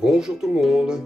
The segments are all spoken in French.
Bonjour tout le monde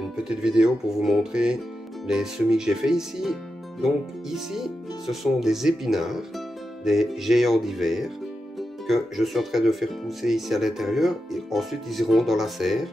Une petite vidéo pour vous montrer les semis que j'ai fait ici. Donc ici, ce sont des épinards, des géants d'hiver, que je suis en train de faire pousser ici à l'intérieur. Et ensuite, ils iront dans la serre,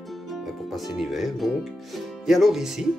ben, pour passer l'hiver donc. Et alors ici,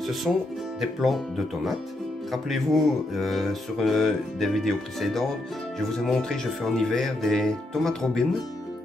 ce sont des plants de tomates. Rappelez-vous, euh, sur euh, des vidéos précédentes, je vous ai montré, je fais en hiver des tomates robines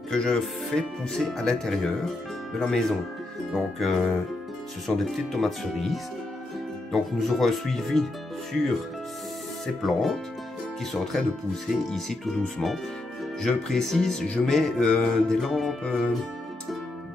que je fais pousser à l'intérieur de la maison. Donc, euh, ce sont des petites tomates cerises. Donc, nous aurons suivi sur ces plantes qui sont en train de pousser ici tout doucement. Je précise, je mets euh, des lampes euh,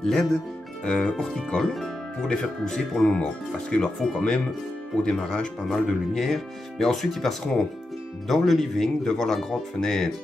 LED horticoles pour les faire pousser pour le moment. Parce qu'il leur faut quand même au démarrage pas mal de lumière. Mais ensuite, ils passeront dans le living, devant la grande fenêtre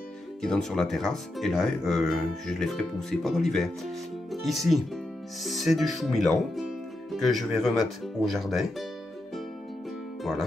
qui donne sur la terrasse. Et là, euh, je les ferai pousser pendant l'hiver. Ici, c'est du chou Milan que je vais remettre au jardin. Voilà.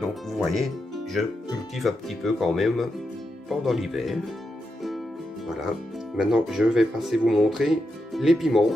Donc, vous voyez, je cultive un petit peu quand même pendant l'hiver. Voilà. Maintenant, je vais passer vous montrer les piments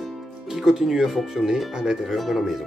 qui continuent à fonctionner à l'intérieur de la maison.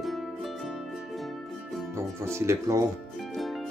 Donc, voici les plants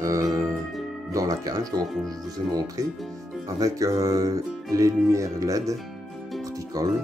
euh, dans la cage, donc je vous ai montré avec euh, les lumières LED horticoles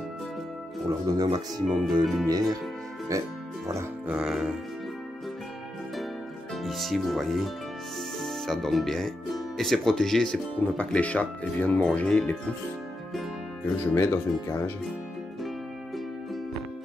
pour leur donner un maximum de lumière. Mais voilà, euh, ici vous voyez, ça donne bien. Et c'est protégé, c'est pour ne pas que les chats viennent manger les pousses que je mets dans une cage.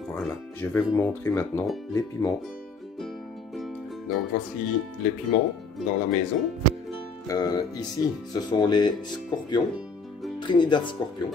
Voilà, je vais vous montrer maintenant les piments. Donc voici les piments dans la maison. Euh, ici, ce sont les scorpions, Trinidad scorpions.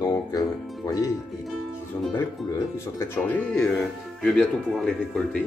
Donc, euh, vous voyez, ils ont une belle couleur, ils sont très de changer. Euh, je vais bientôt pouvoir les récolter.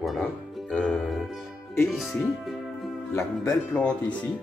Voilà. et ici, la belle plante ici,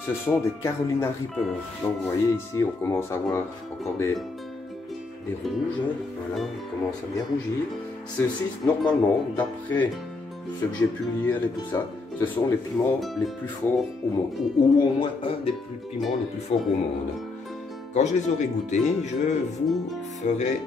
ce sont des Carolina Reaper. Donc, vous voyez, ici, on commence à voir encore des, des rouges. Voilà, on commence à bien rougir. Ceci, normalement, d'après ce que j'ai pu lire et tout ça, ce sont les piments les plus forts au monde, ou, au moins un des plus, piments les plus forts au monde. Quand je les aurai goûtés, je vous ferai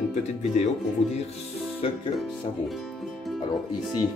une petite vidéo pour vous dire ce que ça vaut. Alors ici,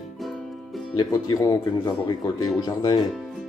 les potirons que nous avons récoltés au jardin,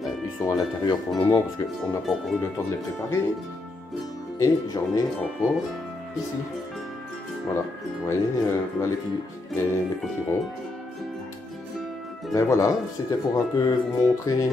ben, ils sont à l'intérieur pour le moment parce qu'on n'a pas encore eu le temps de les préparer. Et j'en ai encore ici. Voilà, vous voyez, euh, voilà les, potirons. Ben voilà, c'était pour un peu vous montrer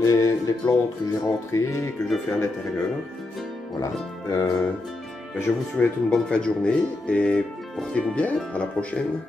les, plantes que j'ai rentrées, que je fais à l'intérieur. Voilà. Euh, ben je vous souhaite une bonne fin de journée et portez-vous bien. À la prochaine.